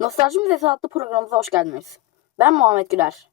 Nostalji Müzesi adlı programımıza hoş geldiniz. Ben Muhammed Güler.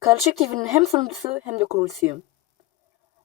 Karışık TV'nin hem sunucusu hem de kurucusuyum.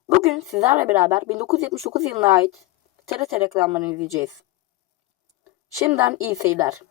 Bugün sizlerle beraber 1979 yılına ait TRT reklamlarını izleyeceğiz. Şimdiden iyi seyirler.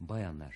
Bayanlar,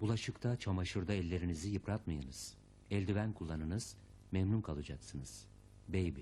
bulaşıkta, çamaşırda ellerinizi yıpratmayınız. Eldiven kullanınız, memnun kalacaksınız. Baby.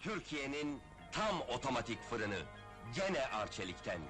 Türkiye'nin tam otomatik fırını gene Arçelik'ten.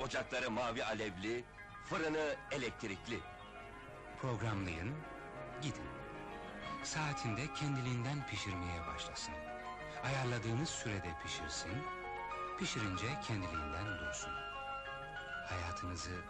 Ocakları mavi alevli, fırını elektrikli. Programlayın, gidin. Saatinde kendiliğinden pişirmeye başlasın. Ayarladığınız sürede pişirsin, pişirince kendiliğinden dursun. Hayatınızı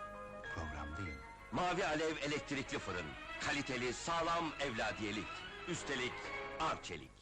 programlayın. Mavi alev elektrikli fırın. Kaliteli, sağlam evladiyelik. Üstelik Arçelik.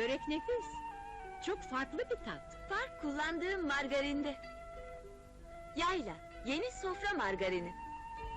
Börek nefis. Çok farklı bir tat. Fark kullandığım margarinde. Yayla, yeni sofra margarini.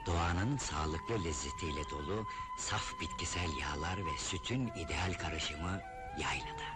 Doğanın sağlıklı lezzetiyle dolu saf bitkisel yağlar ve sütün ideal karışımı yaylada.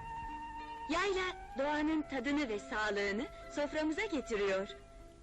Yayla, doğanın tadını ve sağlığını soframıza getiriyor.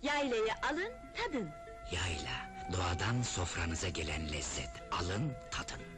Yaylayı alın, tadın. Yayla, doğadan sofranıza gelen lezzet. Alın, tadın.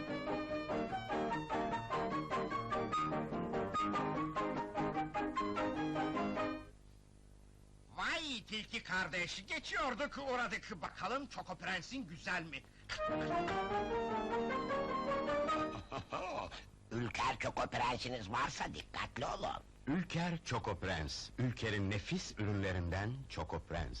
Vay tilki kardeş, geçiyorduk uğradık. Bakalım Çoko Prens'in güzel mi? Ülker Çoko Prensiniz varsa dikkatli olun. Ülker Çoko Prens, Ülker'in nefis ürünlerinden Çoko Prens.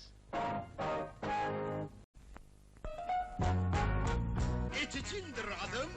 Et içindir adım,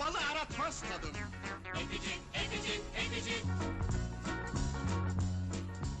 balı aratmaz tadım.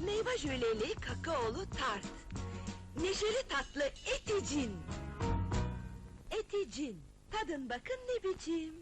Meyve jöleli kakaolu tart. Neşeli tatlı eticin. Eticin. Tadın bakın ne biçim.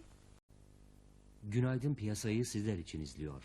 Günaydın piyasayı sizler için izliyor.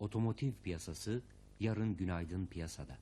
Otomotiv piyasası yarın günaydın piyasada.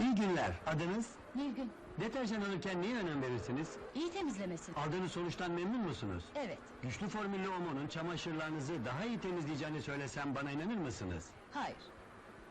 İyi günler. Adınız? Nilgün, Deterjan alırken neye önem verirsiniz? iyi temizlemesin. Aldığınız sonuçtan memnun musunuz? Evet, Güçlü formüllü Omo'nun çamaşırlarınızı daha iyi temizleyeceğini söylesem bana inanır mısınız? hayır.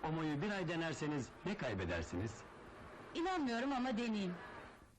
Omo'yu bir ay denerseniz ne kaybedersiniz? İnanmıyorum ama deneyeyim.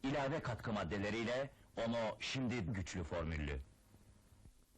İlave katkı maddeleriyle Ono şimdi güçlü formüllü.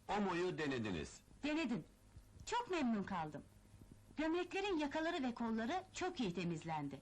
Omo'yu denediniz. Denedim. Çok memnun kaldım. Gömleklerin yakaları ve kolları çok iyi temizlendi.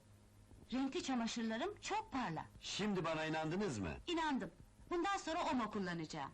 Renkli çamaşırlarım çok parla. Şimdi bana inandınız mı? İnandım. Bundan sonra Omo kullanacağım.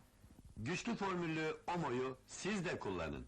Güçlü formüllü Omo'yu siz de kullanın.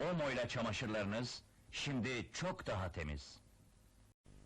Ono ile çamaşırlarınız şimdi çok daha temiz.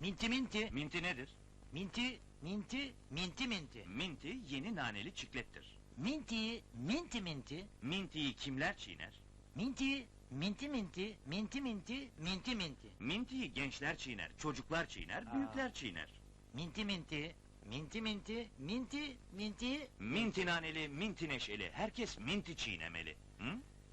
Minti minti. Minti nedir? Minti, minti, minti minti. Minti yeni naneli çiklettir. Mintiyi, minti minti. Mintiyi kimler çiğner? Minti, minti minti, minti minti, minti minti. Mintiyi gençler çiğner, çocuklar çiğner, büyükler çiğner. Minti minti, minti minti, minti, minti. Minti naneli, minti neşeli, herkes minti çiğnemeli. Hı?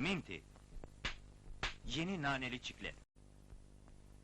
Minti. Yeni naneli çiklet.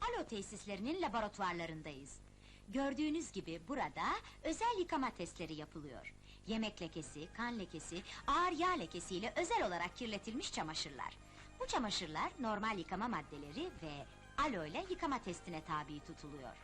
Alo tesislerinin laboratuvarlarındayız. Gördüğünüz gibi burada özel yıkama testleri yapılıyor. Yemek lekesi, kan lekesi, ağır yağ lekesiyle özel olarak kirletilmiş çamaşırlar. Bu çamaşırlar normal yıkama maddeleri ve alo ile yıkama testine tabi tutuluyor.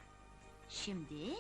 Şimdi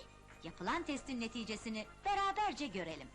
yapılan testin neticesini beraberce görelim.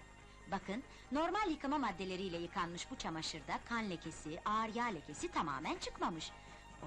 Bakın, normal yıkama maddeleriyle yıkanmış bu çamaşırda kan lekesi, ağır yağ lekesi tamamen çıkmamış.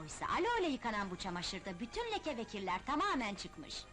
Oysa alo ile yıkanan bu çamaşırda bütün leke ve kirler tamamen çıkmış.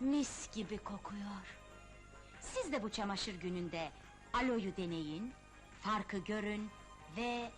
Mis gibi kokuyor. Siz de bu çamaşır gününde aloyu deneyin, farkı görün ve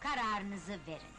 kararınızı verin.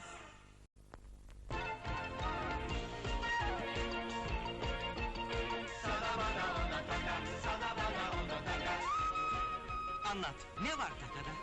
Anlat, ne var takada?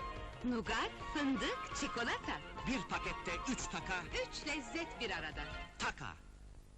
Nugat, fındık, çikolata. Bir pakette üç taka, Üç lezzet bir arada. taka.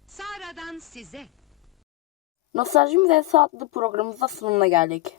Sara'dan size. Nostalji Müzesi adlı programımıza sonuna geldik.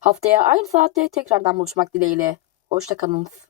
Haftaya aynı saatte tekrardan buluşmak dileğiyle. Hoşçakalınız.